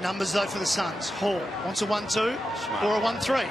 Numbers though for the Suns. Hall wants a 1 2 or a 1 3. It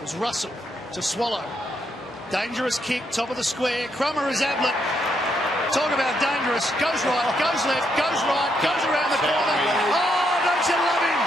was Russell to Swallow. Dangerous kick, top of the square. Crummer is Ablett. Talk about dangerous. Goes right, goes left, goes right, goes around the corner. Oh, don't you love him?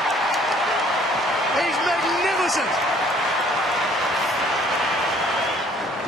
He's magnificent.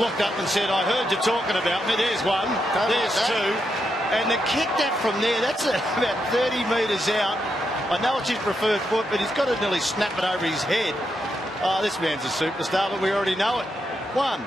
Looked up and said, I heard you talking about me. There's one. Don't There's like two. And the kick that from there, that's about 30 metres out. I know it's his preferred foot, but he's got to nearly snap it over his head. Oh, this man's a superstar, but we already know it. One,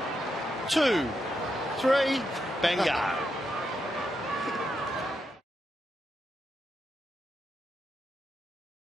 two, three, bingo.